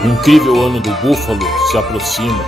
O incrível ano do búfalo se aproxima.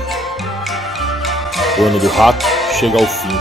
O ano do rato chega ao fim.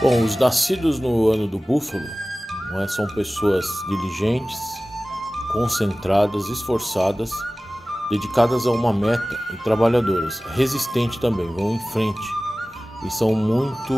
Bom, os nascidos no ano do búfalo não é, são pessoas diligentes, concentradas, esforçadas, dedicadas a uma meta e trabalhadoras, resistentes também, vão em frente e são muito,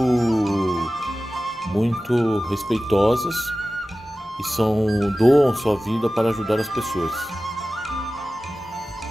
muito respeitosas e são doam sua vida para ajudar as pessoas.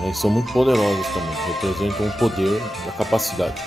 É, e são muito poderosas também, representam o poder, a capacidade.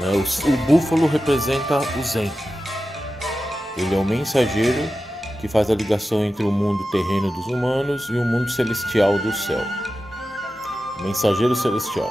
É, o, búfalo representa o Zen. Ele é o mensageiro que faz a ligação entre o mundo terreno dos humanos e o mundo celestial do céu. Mensageiro celestial.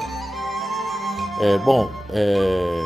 É, bom, é,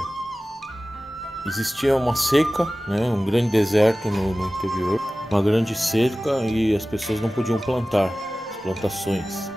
existia uma seca, né, um grande deserto no, no interior, uma grande cerca e as pessoas não podiam plantar as plantações.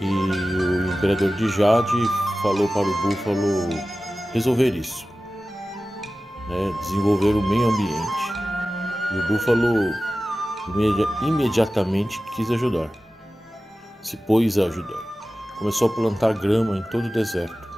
E o imperador de Jade falou para o búfalo resolver isso, né, desenvolver o meio ambiente. E o búfalo imediatamente quis ajudar, se pôs a ajudar. Começou a plantar grama em todo o deserto.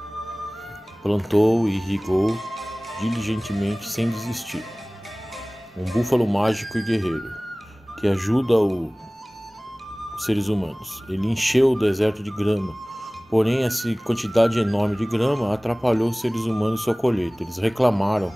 Plantou e irrigou diligentemente sem desistir. Um búfalo mágico e guerreiro que ajuda o, os seres humanos. Ele encheu o deserto de grama, porém essa quantidade enorme de grama atrapalhou os seres humanos e sua colheita. Eles reclamaram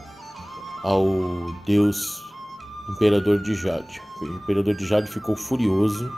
ao deus imperador de Jade. O imperador de Jade ficou furioso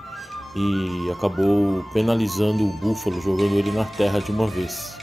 e acabou penalizando o búfalo, jogando ele na terra de uma vez,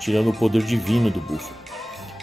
tirando o poder divino do búfalo.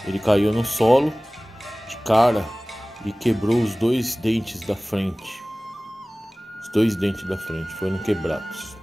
Ele caiu no solo, de cara, e quebrou os dois dentes da frente. Os dois dentes da frente foram quebrados.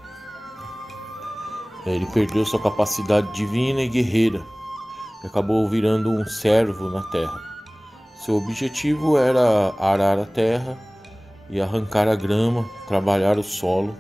É, ele perdeu sua capacidade divina e guerreira e acabou virando um servo na terra. Seu objetivo era arar a terra e arrancar a grama, trabalhar o solo.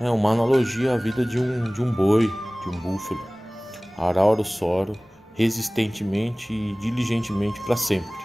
É uma analogia à vida de um, de um boi, de um búfalo. Arar o solo resistentemente e diligentemente para sempre,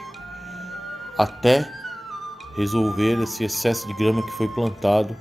até resolver esse excesso de grama que foi plantado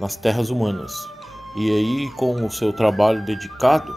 nas terras humanas. E aí, com o seu trabalho dedicado,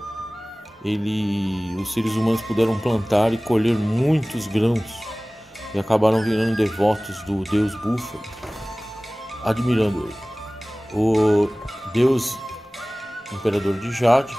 ele, os seres humanos puderam plantar e colher muitos grãos e acabaram virando devotos do deus Búfalo, admirando ele. O deus imperador de Jade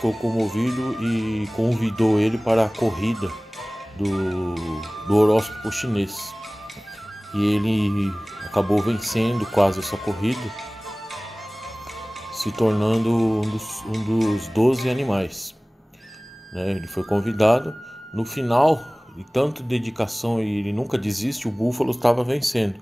ficou comovido e convidou ele para a corrida do, do horóscopo chinês. E ele acabou vencendo quase essa corrida, se tornando um dos, um dos 12 animais. Né? Ele foi convidado. No final, de tanta dedicação e ele nunca desiste, o búfalo estava vencendo.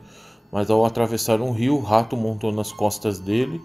Mas ao atravessar um rio, o rato montou nas costas dele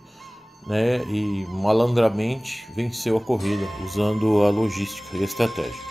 né, e malandramente venceu a corrida usando a logística e a estratégia.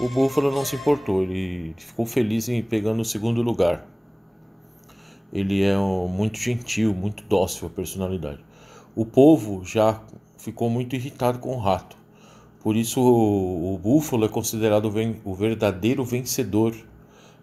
O Búfalo não se importou, ele ficou feliz em pegando o segundo lugar. Ele é muito gentil, muito dócil a personalidade. O povo já ficou muito irritado com o rato. Por isso o, o búfalo é considerado o verdadeiro vencedor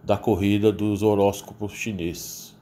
da corrida dos horóscopos chineses.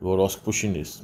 Do horóscopo chinês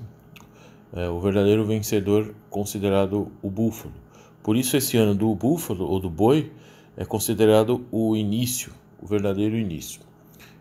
é, o verdadeiro vencedor considerado o búfalo. Por isso esse ano do búfalo ou do boi é considerado o início, o verdadeiro início.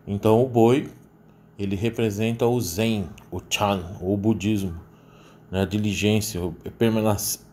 Então o boi ele representa o Zen, o Chan, o budismo, né, a diligência,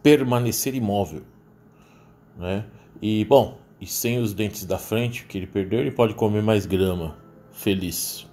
permanecer imóvel, né? E bom, e sem os dentes da frente que ele perdeu, ele pode comer mais grama, feliz.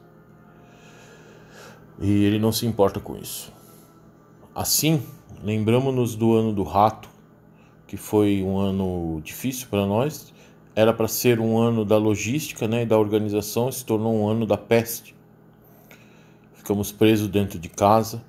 E ele não se importa com isso. Assim, lembramos-nos do ano do rato, que foi um ano difícil para nós. Era para ser um ano da logística né, e da organização, se tornou um ano da peste. Ficamos presos dentro de casa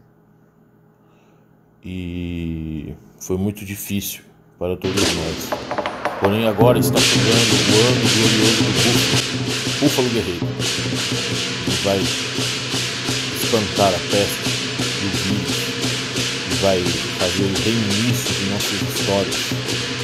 e foi muito difícil para todos nós. Porém, agora está chegando o ano glorioso do búfalo, búfalo guerreiro, que vai espantar a peste vai fazer o reinício de nossas histórias.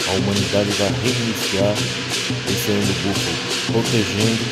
A humanidade vai reiniciar esse ano do búfalo, protegendo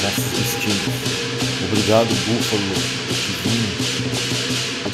nossos destinos. Obrigado, búfalo divino.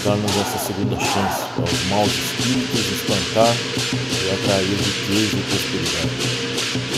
dar-nos essa segunda chance aos maus espíritos espantar e atrair riqueza e prosperidade.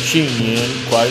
Xinyan Kuai